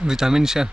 vitamin C.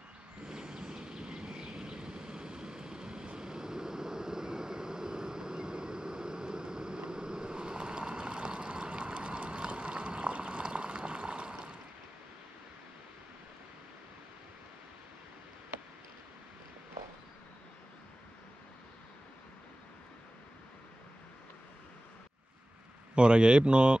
Ώρα για ύπνο.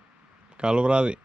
Καλό βράδυ.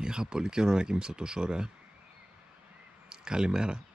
Είχα πολύ καιρό να κοιμηθώ τόσο ωραία. Καλημέρα.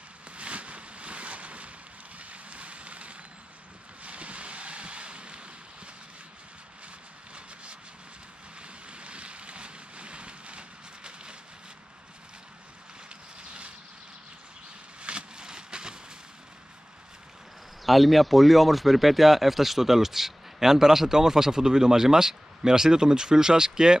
Άλλη μια πολύ όμορφη περιπέτεια έφτασε στο τέλος της. Εάν περάσατε όμορφα σε αυτό το βίντεο μαζί μας, μοιραστείτε το με τους φίλους σας και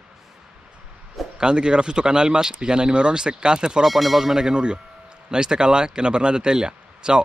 κάντε και εγγραφή στο κανάλι μας για να ενημερώνεστε κάθε φορά που ανεβάζουμε ένα καινούριο. Να είστε καλά και να περνάτε τέλεια. Τσάω!